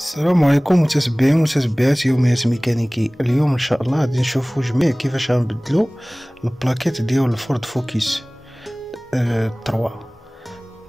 السلام عليكم متتبعين ومتتبعات يوميات ميكانيكي. اليوم إن شاء الله غادي نشوفوا جميع كيفاش غنبدلوا ال plaquettes ديال ال Ford Focus آه trois.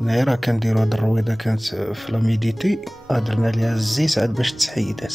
هنايا راه كنديرو هاد الرويضة كانت في l'humidité درنا ليها الزيت عاد باش تحيدات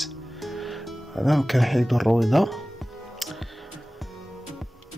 أنا كنحيدو الرويضة.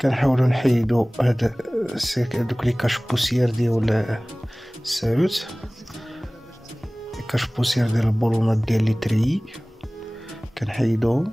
كنحاولو نحيدو هاد دوك les cache-poussière ديال الساروت. cache-poussière ديال البولونات ديال les étriers. كنحيدوهم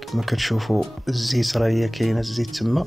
كما كتشوفوا الزيت راه هي كاينة الزيت تما.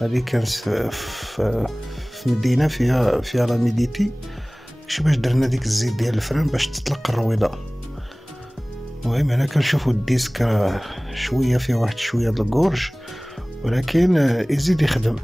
هذه كانت في, في مدينة فيها فيها l'humidité. شي باش درنا ديك الزيت ديال ال frein باش تطلق الرويضة. المهم هنا كنشوفوا ال disque راه شوية فيه واحد شوية د الكورج ولكن يزيد يخدم.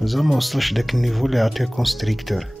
مازال ما وصلش داك ال niveau اللي عطيه constructeur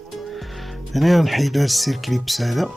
هنا نحيدو هاد ال circlips هذا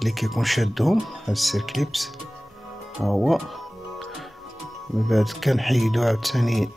اللي كيكون شادهم هاد ال circlips ها هو. من بعد كنحيدو عاوتاني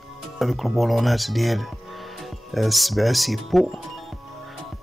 هادوك البولونات ديال السبعة سيبو.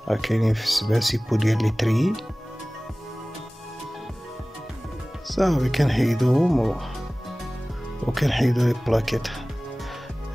راه كاينين في السبعة سيبو ديال les étriers. صافي كنحيدوهم و وكنحيدو les plaquettes.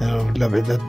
ولا بعدا.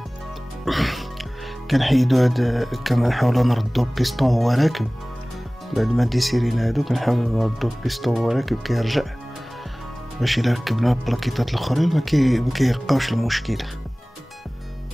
كنحيدو هاد كنحاولو نردو البيستون هو راكب. بعد ما ديسيرين هادو كنحاولو نردو البيستون هو راكب كيرجع. باش إلا ركبنا البلاكيتات الأخرين ما كيبقاوش المشكل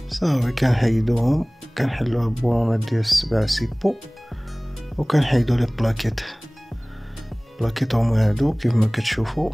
صافي كنحيدوهم كنحلو البولونات ديال السبعة سيبو و كنحيدو les plaquettes plaquettes هما هادو كيف ما كتشوفو.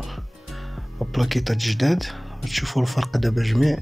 plaquettes ات جداد تشوفو الفرق دابا جميع.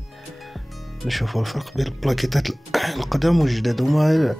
نشوفوا الفرق بين ال plaquettes ات القدام والجداد. هما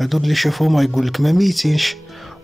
هادو اللي شافوهم يقول لك ما ميتينش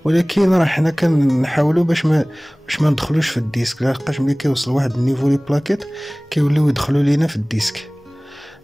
ولكن راه حنا كنحاولوا باش ما باش ما ندخلوش في ال disque. لحقاش ملي كيوصل واحد ال niveau les plaquettes كيوليو يدخلوا لينا في ال disque.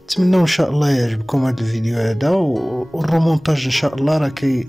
نتمنى إن شاء الله يعجبكم هذا الفيديو هذا وال remontage إن شاء الله راه كي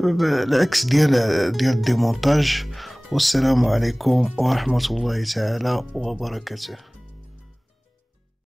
العكس ديال ديال الديمونتاج. والسلام عليكم ورحمة الله تعالى وبركاته.